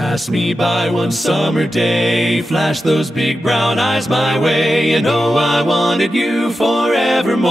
Pass me by one summer day, flash those big brown eyes my way, and oh, I wanted you forevermore.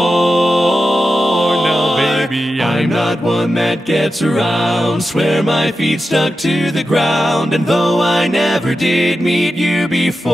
Now, baby, I'm not one that gets around, swear my feet stuck to the ground, and though I never did meet you before,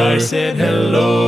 I said hello,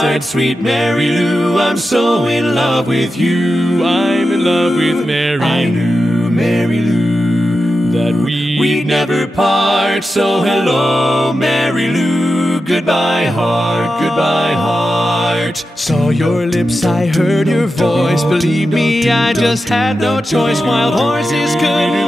Sweet Mary Lou, I'm so in love with you. I'm in love with Mary. I knew, Mary Lou, that we we'd never part. So hello, Mary Lou. Goodbye, heart. Goodbye, heart. Saw your lips, I heard your voice. Believe me, I just had no choice. Wild horses couldn't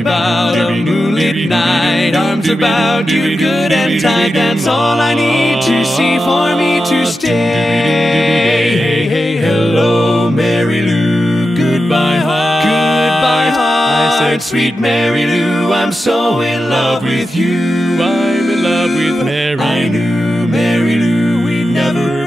about a moonlit night, arms about you, good and tight. That's all I need to see for me to stay. Hey, hey, hello, Mary Lou. Goodbye, heart. Goodbye, heart. I said, sweet Mary Lou, I'm so in love with you. I'm in love with Mary. I knew,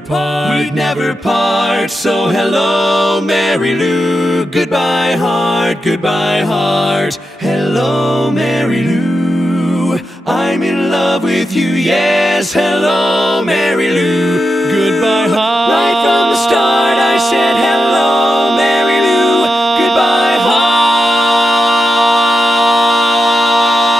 part. We'd never part. So hello, Mary Lou. Goodbye, heart. Goodbye, heart. Hello, Mary Lou. I'm in love with you. Yes, hello, Mary Lou.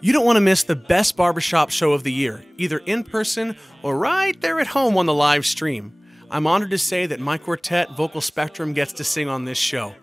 You don't want to miss the best barbershop show of the year, either in person or right there at home on the live stream. I'm honored to say that my quartet, Vocal Spectrum, gets to sing on this show.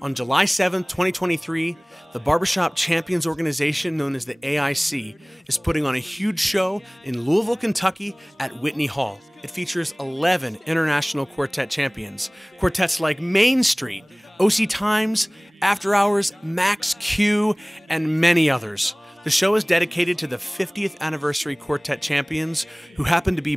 On July 7th, 2023, the Barbershop Champions organization, known as the AIC, is putting on a huge show in Louisville, Kentucky at Whitney Hall. It features 11 international quartet champions. Quartets like Main Street, OC Times, After Hours, Max Q, and many others. The show is dedicated to the 50th anniversary quartet champions who happen to be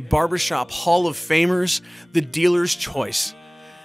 Barbershop Hall of Famers, the dealer's choice.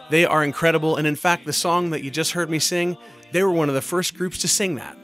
They are incredible, and in fact, the song that you just heard me sing, they were one of the first groups to sing that.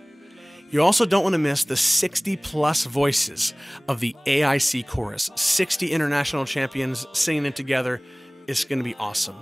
You also don't want to miss the 60 plus voices of the AIC chorus. 60 international champions singing it together. It's going to be awesome.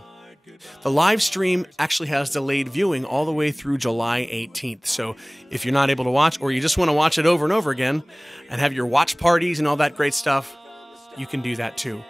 Uh, the live stream actually has delayed viewing all the way through July 18th. So if you're not able to watch or you just want to watch it over and over again and have your watch parties and all that great stuff, you can do that too.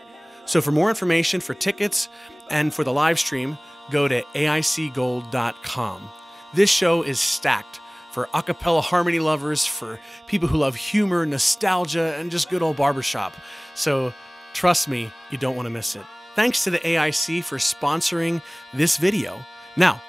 So for more information for tickets and for the live stream, go to aicgold.com. This show is stacked for a harmony lovers, for people who love humor, nostalgia, and just good old barbershop. So trust me, you don't want to miss it. Thanks to the AIC for sponsoring this video. Now,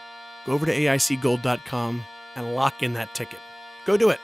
go over to aicgold.com and lock in that ticket. Go do it.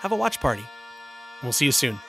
Have a watch party. We'll see you soon.